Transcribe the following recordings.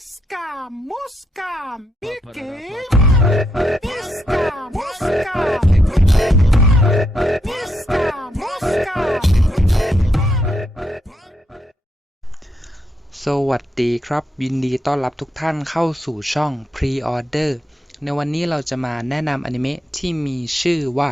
Miska, muska, Mickey. Miska, muska. Miska, muska. สวัสดีครับ ยินดีต้อนรับทุกท่านเข้าสู่ช่อง Pre-Order ในวันนี้เราจะมาแนะนำอนิเมะที่มีชื่อว่า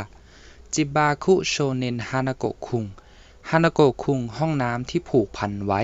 จิบาคุโชเนนฮานาโกะคุงฮานาโกะคุงห้องน้ำที่ผูกพันไว้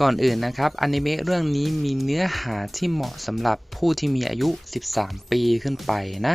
ก่อนอื่นนะครับอนิเมะเรื่องนี้มีเนื้อหาที่เหมาะสำหรับผู้ที่มีอายุ 13 ปีขึ้นไปนะ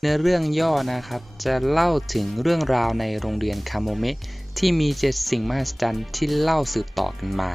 เนื้อเรื่องย่อนะครับ จะเล่าถึงเรื่องราวในโรงเรียนคาโมเมะที่มีเจ็ดสิ่งมหัศจรรย์ที่เล่าสืบต่อกันมา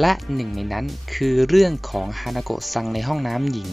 และหนึ่งในนั้นคือเรื่องของฮานาโกะซังในห้องน้ำหญิง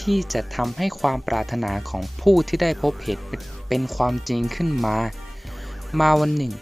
ที่จะทำให้ความปรารถนาของผู้ที่ได้พบเห็นเป็นความจริงขึ้นมา มาวันหนึ่ง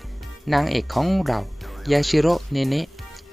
นางเอกของเรายาชิโร่เนเนะ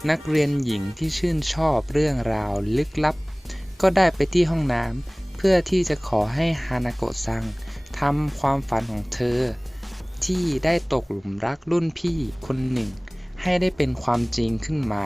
นักเรียนหญิงที่ชื่นชอบเรื่องราวลึกลับ ก็ได้ไปที่ห้องน้ำเพื่อที่จะขอให้ฮานาโกะซังทำความฝันของเธอ ที่ได้ตกหลุมรักรุ่นพี่คนหนึ่ง ให้ได้เป็นความจริงขึ้นมา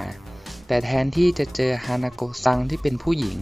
แต่แทนที่จะเจอฮานาโกะซังที่เป็นผู้หญิง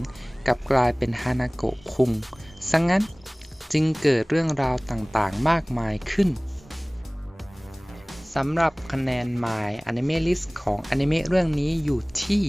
กลับกลายเป็นฮานาโกะคุงซะงงั้นจึงเกิดเรื่องราวต่างๆมากมายขึ้น สำหรับคะแนน My Anime List ของอนิเมะเรื่องนี้อยู่ที่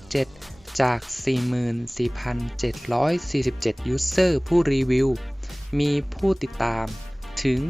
7.77 จาก 44,747 ยูเซอร์ผู้รีวิว มีผู้ติดตามถึง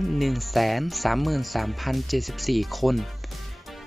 133,074 คน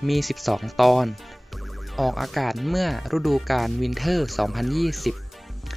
มี 12 ตอน ออกอากาศเมื่อฤดูกาลวินเทอร์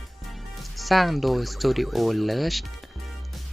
2020 สร้างโดย Studio Lurch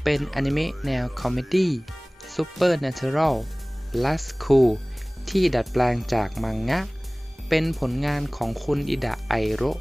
เป็นอนิเมะแนวคอมเมดี้ Supernatural ลั สคูที่ดัดแปลงจากมังงะ เป็นผลงานของคุณอิดะไอโระ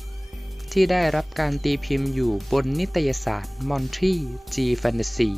ที่ได้รับการตีพิมพ์อยู่บนนิตยสาร m o n t r e G Fantasy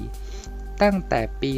ตั้งแต่ปี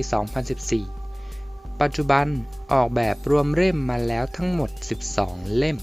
2014 ปัจจุบันออกแบบรวมเล่มมาแล้วทั้งหมด 12 เล่ม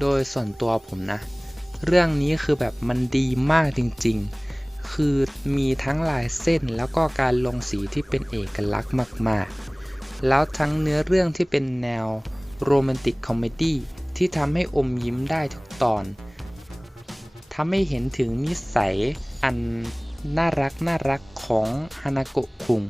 โดยส่วนตัวผมนะ เรื่องนี้คือแบบมันดีมากจริงๆ คือมีทั้งลายเส้นแล้วก็การลงสีที่เป็นเอกลักษณ์มากๆ แล้วทั้งเนื้อเรื่องที่เป็นแนวโรแมนติกคอมเมดี้ที่ทำให้อมยิ้มได้ทุกตอนทำให้เห็นถึงนิสัยอันน่ารักน่ารักของฮานาโกะคุง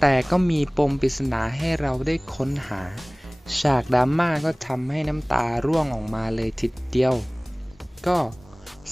แต่ก็มีปมปริศนาให้เราได้ค้นหา ฉากดราม่าก็ทำให้น้ำตาร่วงออกมาเลยทีเดียว ก็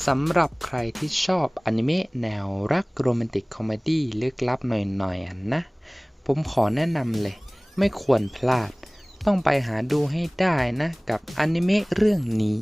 สำหรับใครที่ชอบอนิเมะแนวรักโรแมนติกคอมเมดี้ลึกลับหน่อยๆอะนะ ผมขอแนะนำเลย ไม่ควรพลาด ต้องไปหาดูให้ได้นะกับอนิเมะเรื่องนี้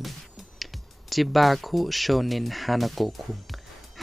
จิบาคุโชเนนฮานาโกคุง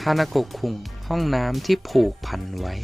ฮานาโกคุงห้องน้ำที่ผูกพันไว้